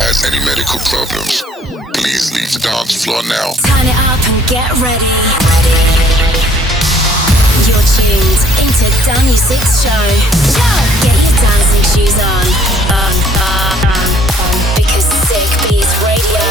has any medical problems, please leave the dance floor now. Turn it up and get ready. You're tuned into Danny Six Show. Get your dancing shoes on. On, on, on, on. Because Sick Beats Radio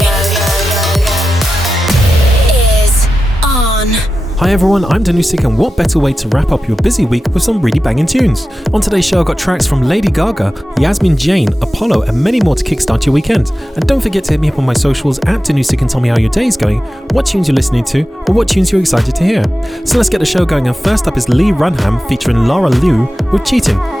is on. Hi everyone, I'm Danusik, and what better way to wrap up your busy week with some really banging tunes? On today's show, I've got tracks from Lady Gaga, Yasmin Jane, Apollo, and many more to kickstart your weekend. And don't forget to hit me up on my socials at Danusik and tell me how your day is going, what tunes you're listening to, or what tunes you're excited to hear. So let's get the show going, and first up is Lee Runham featuring Laura Liu with Cheating.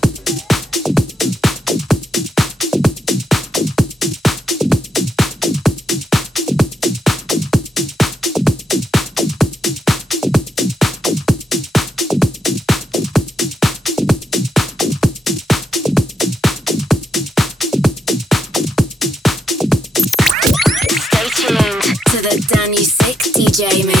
Critical.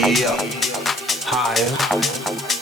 me up higher,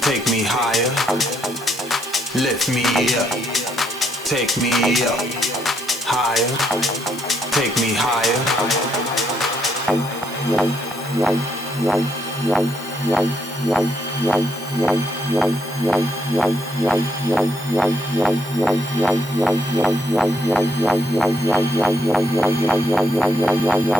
take me higher, lift me up, take me up higher, take me higher.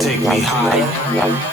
Take me high.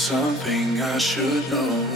something I should know.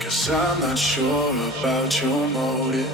Cause I'm not sure about your motive.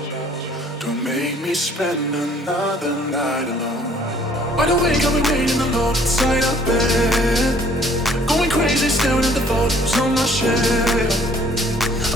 Don't make me spend another night alone. Wide awake, I'm waiting alone inside of bed. Going crazy, staring at the photos on my shelf.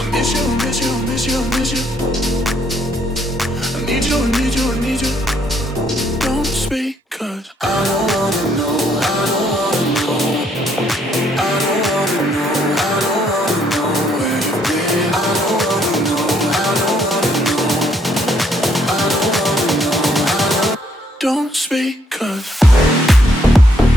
I miss you, miss you, miss you, miss you. I need you, I need you, I need you. Don't speak.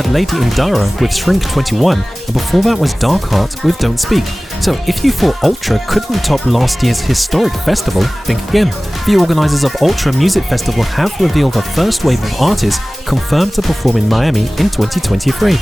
Heard Lady Indara with Shrink 21, and before that was Dark Heart with Don't Speak. So if you thought Ultra couldn't top last year's historic festival, think again. The organisers of Ultra Music Festival have revealed the first wave of artists confirmed to perform in Miami in 2023.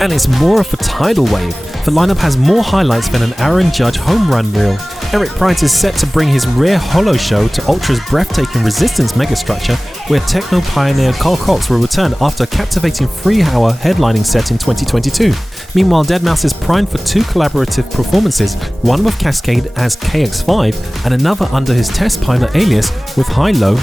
And it's more of a tidal wave. The lineup has more highlights than an Aaron Judge home run reel. Eric Prydz is set to bring his rare HOLO show to Ultra's breathtaking Resistance megastructure, where techno pioneer Carl Cox will return after a captivating three hour headlining set in 2022. Meanwhile, Deadmau5 is primed for two collaborative performances, one with Kaskade as KX5 and another under his test pilot alias with HI-LO,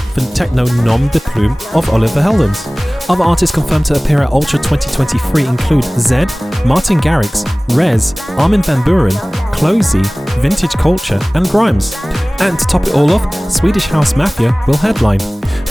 the techno nom de plume of Oliver Heldens. Other artists confirmed to appear at Ultra 2023 include Zedd, Martin Garrix, REZZ, Armin van Buuren, Closey, Vintage Culture, and Grimes. And to top it all off, Swedish House Mafia will headline.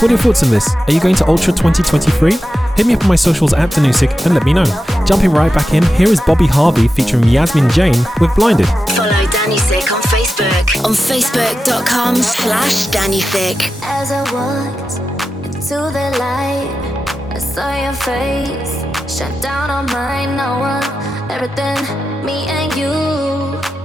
What are your thoughts on this? Are you going to Ultra 2023? Hit me up on my socials at Danusik and let me know. Jumping right back in, here is Bobby Harvey featuring Yasmin Jane with Blinded. Follow Danusik on Facebook on facebook.com slash Danusik. As I walked into the light, I saw your face shut down on mine. No one, everything, me and you.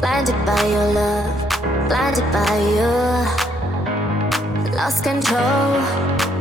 Blinded by your love, blinded by you. Lost control,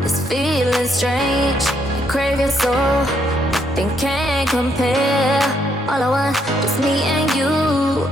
this feeling strange. You crave your soul, nothing can't compare. All I want is me and you.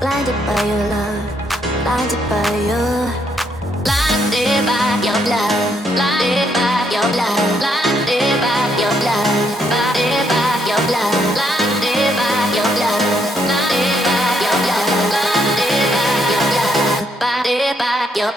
Blinded by your love, blinded by you. Blinded by your love, blinded by your love,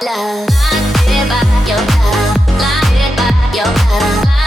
love, blinded by your love, blinded by your love,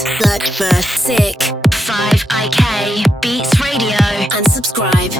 Search for Sick 5IK Beats Radio and subscribe.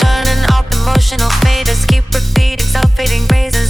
Turning off emotional faders, keep repeating self-fading razors.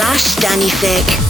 slash Danny Thick.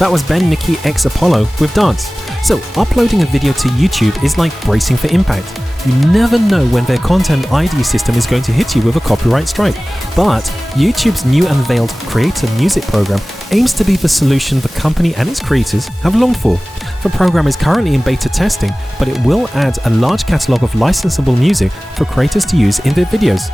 That was Ben Nicky X Apollo with Dance. So, uploading a video to YouTube is like bracing for impact. You never know when their content ID system is going to hit you with a copyright strike. But YouTube's new unveiled Creator Music program aims to be the solution the company and its creators have longed for. The program is currently in beta testing, but it will add a large catalogue of licensable music for creators to use in their videos.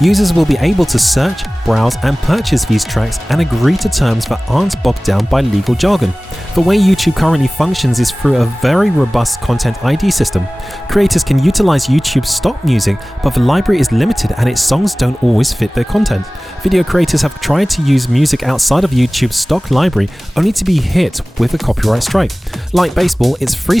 Users will be able to search, browse, and purchase these tracks and agree to terms that aren't bogged down by legal jargon. The way YouTube currently functions is through a very robust content ID system. Creators can utilize YouTube's stock music, but the library is limited and its songs don't always fit their content. Video creators have tried to use music outside of YouTube's stock library only to be hit with a copyright strike. Like baseball, it's three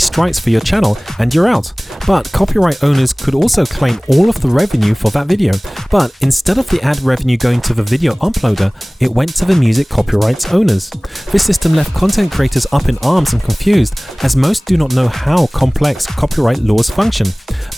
strikes for your channel and you're out. But copyright owners could also claim all of the revenue for that video. But instead of the ad revenue going to the video uploader, it went to the music copyright owners. This system left content creators up in arms and confused, as most do not know how complex copyright laws function.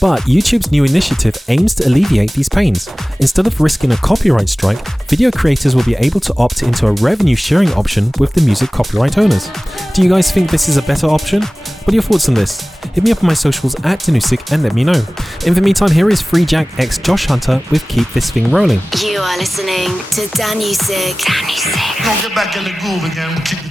But YouTube's new initiative aims to alleviate these pains. Instead of risking a copyright strike, video creators will be able to opt into a revenue sharing option with the music copyright owners. Do you guys think this is a better option? What are your thoughts on this? Hit me up on my socials at Danusik and let me know. In the meantime, here is Free Jack X Josh Hunter with Keep This Thing Rolling. You are listening to Danusik. Danusik. Gonna get back in the groove again, keep the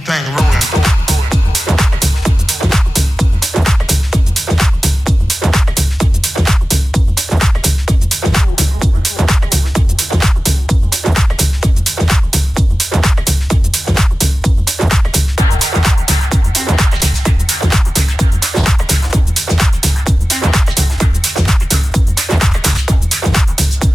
thing rolling.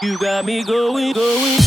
You got me going, going.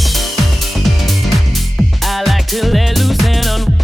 I like to let loose and un.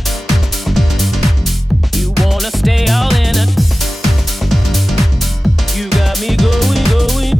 You wanna stay all in it. You got me going, going.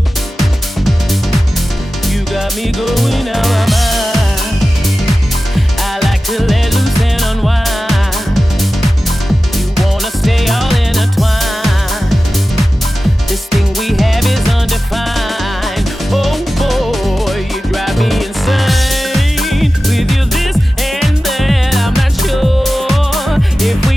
You got me going now.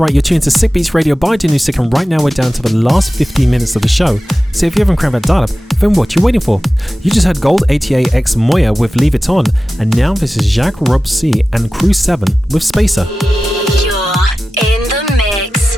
right, you're tuned to Sick Beats Radio by Danusik, and right now we're down to the last 15 minutes of the show. So if you haven't crammed that dial up, then what are you waiting for? You just heard Gold ATA, X, Moya with Leave It On, and now this is Jacques Rob C and Crew 7 with Spacer. You're in the mix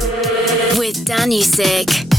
with Danusik.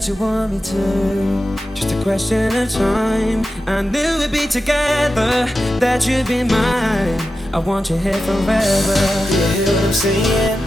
That you want me to. Just a question of time. I knew we'd be together, that you'd be mine. I want you here forever. You hear what I'm saying?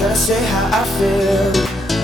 Gotta say how I feel.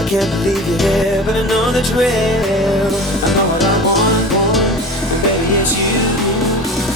I can't believe you're here, but I know the drill. I know what I want, want, and baby it's you.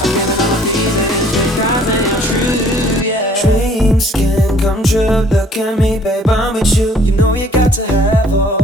I can't feelings, because they are true, yeah. Dreams can come true. Look at me, babe, I'm with you. You know you got to have hope.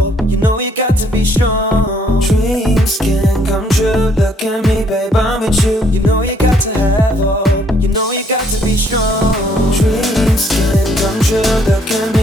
Dreams can come true. Look at me, babe, I'm with you. You know you got to have hope. You know you got to be strong. Dreams can come true. Look at me,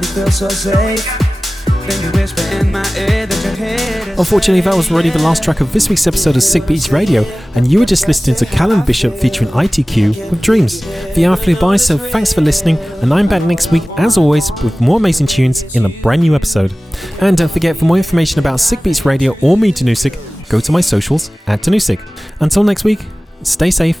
Unfortunately, that was already the last track of this week's episode of Sick Beats Radio, and you were just listening to Callum Bishop featuring ITQ with Dreams. The hour flew by, so thanks for listening, and I'm back next week, as always, with more amazing tunes in a brand new episode. And don't forget, for more information about Sick Beats Radio or me, Danusik, go to my socials at Danusik. Until next week, stay safe.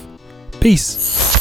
Peace.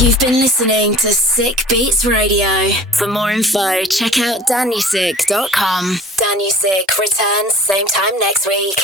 You've been listening to Sick Beats Radio. For more info, check out DannySick.com. Danny Sick returns same time next week.